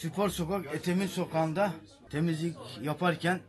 Spor Sokak Etemin Sokağı'nda temizlik yaparken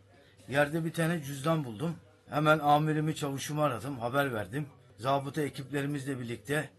yerde bir tane cüzdan buldum. Hemen amirimi çavuşumu aradım, haber verdim. Zabıta ekiplerimizle birlikte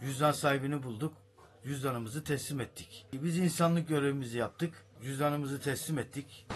cüzdan sahibini bulduk. Cüzdanımızı teslim ettik. Biz insanlık görevimizi yaptık. Cüzdanımızı teslim ettik.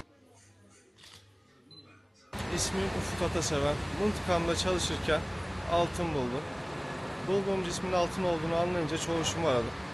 İsmim Ufuk Ataseven. Mıntıkamda çalışırken altın buldum. Bulduğum cismin altın olduğunu anlayınca çavuşumu aradım.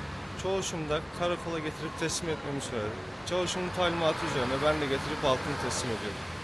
Çavuşum da karakola getirip teslim etmemi söyledi. Çavuşumun talimatı üzerine ben de getirip altını teslim ediyorum.